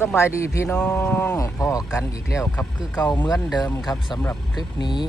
สบายดีพี่น้องพ่อกันอีกแล้วครับ คือเก่าเหมือนเดิมครับสำหรับคลิปนี้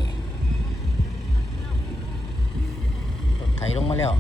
รถไถลงมาแล้ว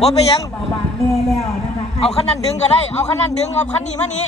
บ่ไปยังบางแน่แล้วนะคะเอาคันนั้นดึงก็ได้ เอาคันนั้นดึงเอาคันนี้มานี้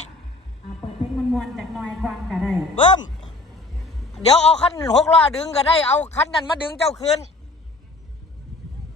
อ่าเปิดเพลงมันมวนๆจากหน้อยฟังก็ได้เบิ้มเดี๋ยวเอาคันหกล้อดึงก็ได้ เอาคันนั้นมาดึงเจ้าคืน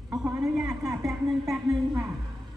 เอาขออนุญาตค่ะแป๊บหนึ่งแป๊บหนึ่งค่ะ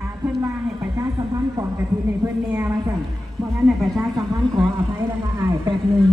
อ่าเพื่อนว่าให้ประชาสัมพันธ์ก่อนกะทิในเพื่อนแน่มาสั่นเพราะ งั้นในประชาสัมพันธ์ขออภัยแล้วมาอายแป๊บหนึ่ง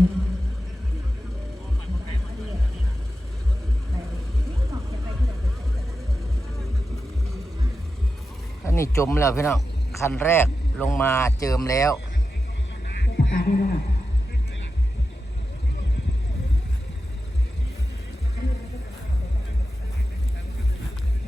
อันนี้จมแล้วพี่น้องคันแรกลงมาเจิมแล้ว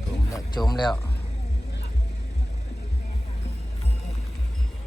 จมแล้วจมแล้ว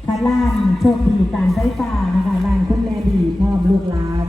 ค่ะร้านโชคดีการไฟฟ้านะคะร้านคุณแม่ดีพร้อมลูกหลาน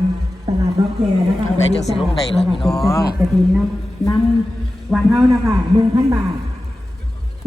ตลาดน้องแคนะคะได้จังสิลงได้ล่ะพี่น้องเป็นเจ้าภาพกระถินน้ำน้ำวันเท่านะคะหนึ่งพันบาท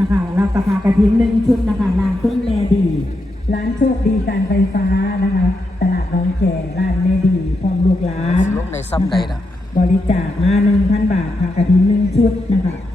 นะคะเรากระพากระทิ้นหนึ่งชุดนะคะร้านคุณแม่ดีร้านโชคดีการไฟฟ้านะคะ ตลาดน้องแก่ร้านแม่ดีพร้อมลูกหลานลงในซ้ำใดนะบริจาคมาหนึ่งพันบาทค่ะกระทิ้นหนึ่งชุดนะคะนะ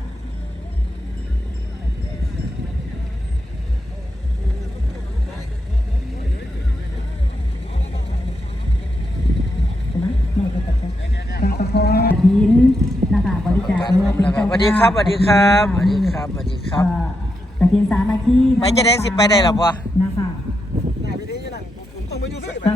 วครับสวัสดีครับสวัสดีครับสวัสดีครับสวัสดีครับเอ่อกระทิ้นสามัคคีไปจะได้สิไปได้หรอปะนะคะ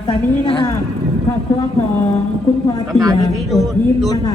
ตอนนี้นะคะครอบครัวของคุณพ่อเตียอดยิ้มนะคะ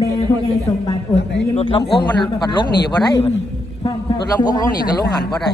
แม่พ่อใหญ่สมบัติอดยิ้มรถลำโพงมันปัดลงหนีบ่ได้บัดพร้อมคอบครถลำโพงลงหนีกับลงหันบ่ได้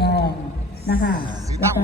นะคะแล้วก็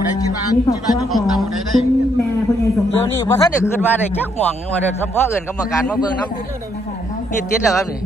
มีครอบครัวของคุณแม่พ่อใหญ่สมบัติเดี๋ยวนี้พอท่านได้ขึ้นมาได้จักหม่องว่าเดี๋ยวเฉพาะเอื่นกรรมการมาเบิ่งน้ำนี่ติดแล้วครับนี่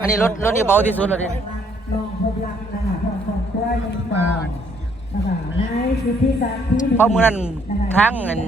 อันนี้รถรถนี่เบาที่สุดแล้วดิลองพบรักนะคะพร้อมครอบครัวหนึ่งต่อนะคะนายสิทธิศักดิ์ที่เพราะมื้อนั้นทางอัน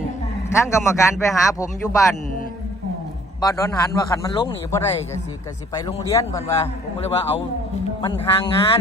ทางกรรมการไปหาผมอยู่บ้านบ้านดอนหันว่าคันมันลงนี่บ่ได้ก็สิก็สิไปโรงเรียนเพิ่นว่า ผมก็เลยว่าเอามันห่างงาน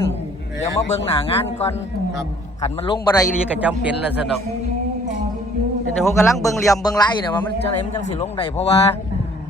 เดี๋ยวมาเบิ่งหน้างานก่อนครับคันมันลงบ่ได้อีหลีก็จำเป็นแล้วซั่นดอกเดี๋ยวผมกำลังเบิ่งเหลี่ยมเบิ่งลายเนี่ยว่ามันจังไดมันจังสิลงได้เพราะว่า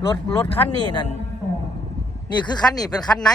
รถรถคันนี้นั่น นี่คือคันนี้เป็นคันใน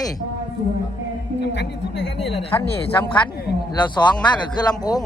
คันนี้สำคัญเราสองมากก็คือลำโพง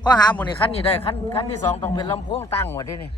เพราะหาหมดนี่คันนี้ได้คันคันที่สองต้องเป็นลำโพงตั้งไว้ที่นี่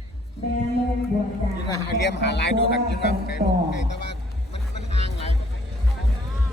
ยิงหาเลียมหาลายดูกันยิงครับในในแต่ว่ามันมันห่างหลาย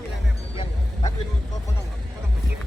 นี่แหละเนี่ยเลียมตัดอื่นก็ไม่ต้องไม่ต้องไปคิด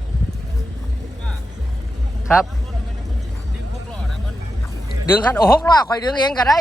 ครับ ดึงคันโอ้หกล้อคอยดึงเองก็ได้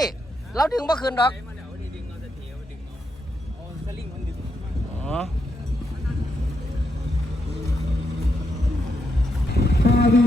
เราดึงบ่คืนดอก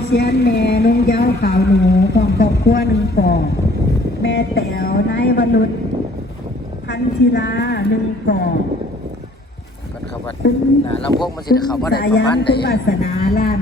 เชียนแม่นุ่งยาวขาวหนูของครอบครัวหนึ่งกล่อง แม่แต๋วนายมนุษย์พันธิลาหนึ่งกล่องกันครับว่าคุณน่ะลำโพงมันสิเข้ามาได้สาประยัมาณนใดคุณวาสนาลัน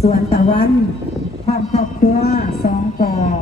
สวนตะวันพร้อมครอบครัวสองกล่อง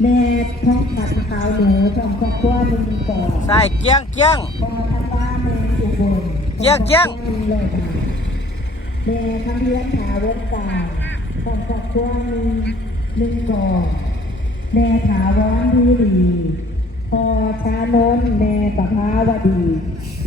แม่ท้องขัดขาวหนูพร้อมครอบครัวหนึ่งกล่องใส่เกี้ยงเกี้ยงเกี้ยงเกี้ยง แม่คำเลี้ยงถาวรตาพร้อมครอบครัวหนึ่งหนึ่งก่องแม่ถาวรดีดีพอชานนท์แม่ประภาวดี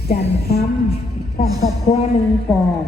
จันทำพร้อมครอบครัวหนึ่งก่อง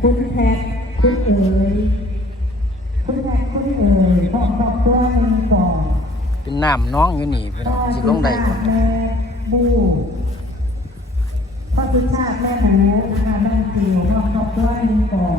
คุณแพทย์คุณเอ๋ยคุณแพทย์คุณเอ๋ยพร้อมครอบครัวหนึ่งก่องเป็นน้ำน้องอยู่นี่พี่น้องสิลงได้บ่แม่บู พ่อสุชาติแม่หนูนะคะแม่เกี่ยวพ่อครอบครัวหนึ่งก่อน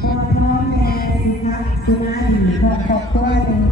พ่อน้องแม่สิทักสุนาดีพ่อครอบครัวหนึ่ง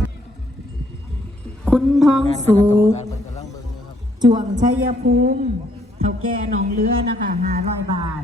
คุณทองสูงจวงชัยภูมิเท่าแก่หนองเรือนะคะห้าร้อยบาท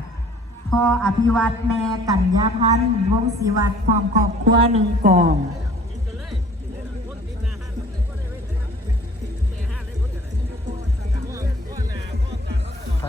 พ่ออภิวัตแม่กัญญาพันธ์วงศิวัตรพร้อมครอบครัวหนึ่งกล่อง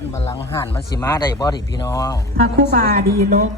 นบาลังก์ห่านมันสิมาได้บ่ดิพี่น้องพระคุบาดีลก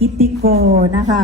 อิติโกนะคะ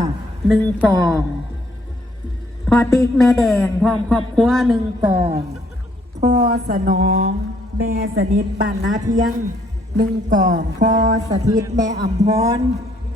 หนึ่งกล่องพอติ๊กแม่แดงพร้อมครอบครัวหนึ่งกล่องพ่อสนอง แม่สนิทบ้านนาเพียงหนึ่งกล่องพ่อสถิตแม่อัมพร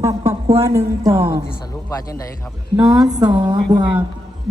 พร้อมครอบครัวหนึ่งกล่องสิสรุปว่าจังไดครับนอสอบัว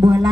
บัวไล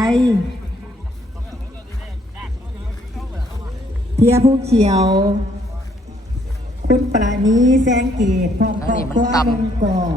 เพียผู้เขียว คุณปราณีแสงเกตพร้อมครอบครัวหนึ่งกล่อง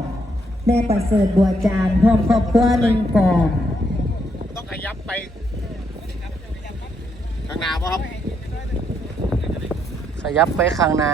แม่ประเสริฐบัวจานพร้อมครอบครัวหนึ่งกล่องต้องขยับไปข้างหน้าป่ะครับ ขยับไปข้างหน้า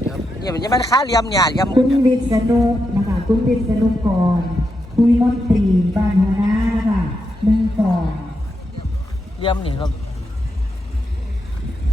เดี๋ยวเนี่ยมันจะมันค้าเหลี่ยมเนี่ยเหลี่ยมคุณวิษณุนะคะคุณวิษณุกรคุยมนตรีบ้านหัวหน้าค่ะหนึ่งกล่องเหลี่ยมนี่ครับ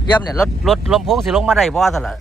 เหลี่ยมเนี่ยรถรถลำโพงสิลงมาได้บ่ซั่นล่ะ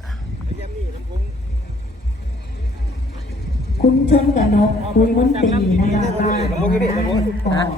คุณชนกับนกคุยมนตีนะคะบ้านน้าหนึ่งกล่อง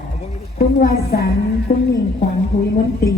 คุณวาสันคุณหญิงขวัญคุยมนตี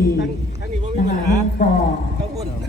นะคะหนึ่งกล่อ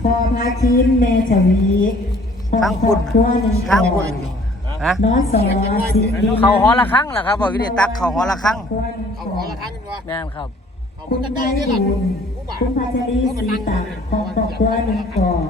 พอพาคินแม่ชวีพอทางคุณบครัวหนึ่งคุณงฮะน้อสอสิเขาหอละครั้งเหรอครับบอกอยู่นี่ตักเขาหอละครั้งเอาขอละครั้งกันวะแม่นครับ คุณนไพได้ที่หลังบูลย์คุณพัชรีศรีตักของครอบครัวหนึ่งก่อง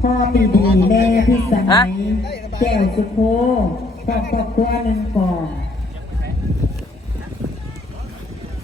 พ่อปีดีแม่พิสมัยแก้วสุโขของครอบครัวหนึ่งกล่อง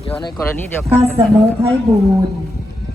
เดี๋ยวในกรณีเดียวพกัระนเสมอไพบูลย์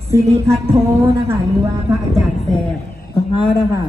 สิริพัทโทนะคะหรือว่าพระอาจารย์แสบของเขานะคะ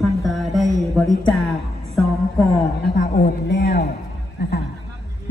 ท่านก็ได้บริจาคสองกล่องนะคะโอนแล้วนะคะ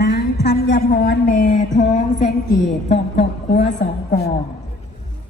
นางธัญพรแม่ท้องแสงเกตทองครอบครัวสองกล่อง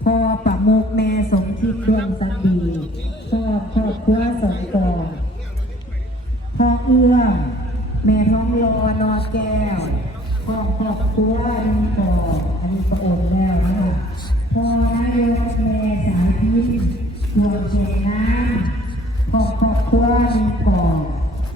พ่อปะมุกแม่สมคิดดวงสักดีพ่อ ครอบครัวสองก่องพ่อเอื้อ แม่ท้องรอนอแก้วพ่อครอบครัวหนึ่ก่ออันนี้ก็โอนแล้วนะคะพ่อนายกแม่สายพิษดวงเชยน้ำพ่อครอบครัวหนึ่ก่อ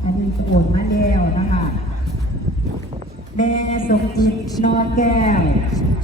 อันนี้ก็โอนมาแล้วนะคะแม่สมจิตนอนแก้ว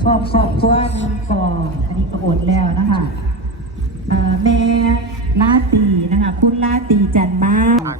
ครอบครอบครัวหนึ่ก่อนอันนี้ก็อดแล้วนะคะ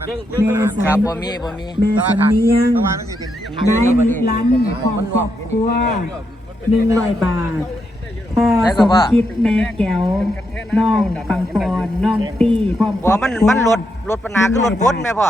แม่สครับมบ่มีบ่มีแม่สำเนียงประมาณนั้นสิเป็นนายนิรันดร์ของครอบครัวหนึ่งร้อยบาทพ่อสมคิดแม่แก้วน้องปังปอนน้องปี้พร้อมคบ่รอบมันครัวมันรถรถปัญหาคือรถวนแม่พ่อ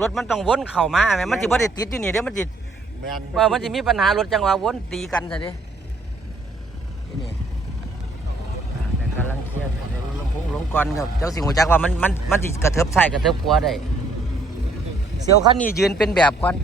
รถมันต้องวนเข้ามาแม่มันสิบ่ได้ติดอยู่นี่เด้มันสิแมนว่ามันสิมีปัญหารถจังหวะวนตีกันซะดินี่นี่อ่าแต่กำลังเครียดเดี๋ยวลงพงลงก่อนครับเจ้าสิหัวจักว่ามันมันมันสิกระเทิบซ้ายกระเทิบขวาได้เสียวคันนี้ยืนเป็นแบบก่อน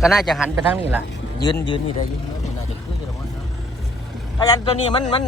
ก็น่าจะหันไปทางนี้ล่ะยืนยืนนี่ได้ยืนนี่น่าจะคืออยู่ตรงนั้นเนาะอาจารย์ตัวนี้มันมัน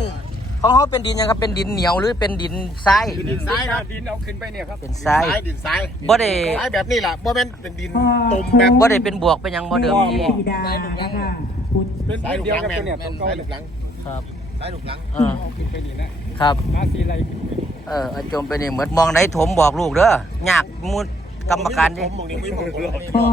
ของเขาเป็นดินยังครับเป็นดินเหนียวหรือเป็นดินทรายดินซ้ายครับดินเอาขึ้นไปเนี่ยครับเป็นทรายดินซ้ายบ่ได้ซ้ายแบบนี้แหละบ่แม่นเป็นดินพ่อตุ่มแบบบ่ได้เป็นบวกเป็นหยังบ่เดิมที่แม่บิดานะคะคุณเป็นซ้ายลูกเดีหยวลังกับแม่ตัวนเนี่ยแม่ตันวเก่าซ้ายลูกหลังครับซ้ายลูกหลังเออเอาขึ้นไปนี่นะครับมาสีไรขึ้นไปนี่ เอออาจมไปนี่เหมือนมองไหนถมบอกลูกเด้อยากมูดกรรมการดิผมมองนี่ไม่มองคนพอ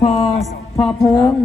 พอพอพงษ์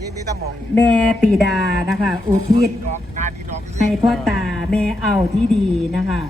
นี่นี่ต้องมองแม่ปีดานะคะ อุทิศดอกการที่ดอกให้พ่อตาแม่เอาที่ดีนะคะ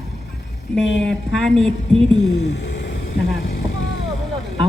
แม่พาณิชย์ที่ดีนะคะเอา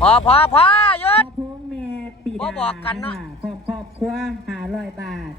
พอพอพอหยุพ่อดพงษ์แม่ปีบ่ดาบอกกันเนอะครอบครอบครัวหาร้อยบาท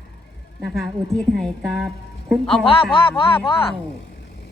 นะคะ อุทิศให้กับคุณเอาพ่อพ่อตาพ่อพ่อ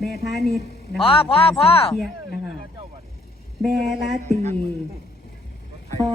แม่เอาแม่พาณิชย์นะพ่อคะพ่อพ่อตาสมเพียรนะคะแม่ลาตีพ่อ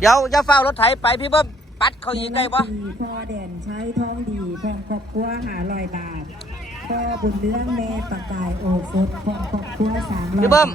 เดี๋ยวอย่าเฝ้ารถไถไปพี่เบิ้มปัดเขาอีกได้ปะพ่อเด่นใช้ท้องดีพ่อครอบครัวหาลอยบาทพ่อบุญเรื่องแม่ประกายโอสดพ่อครอบครัวสามร้อยบาท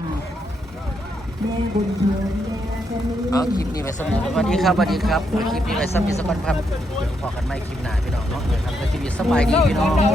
แม่บุญเถินแม่จะมีเอาคลิปนี้ไปสำเร็จสวัสดีครับสวัสดีครับเอาคลิปนี้ไปสำเร็จสักวันครับเดี๋ยวพอกันไม่คลิปหน้าพี่น้องเนาะเดี๋ยวทำกันทีวีสบายดีพี่น้อง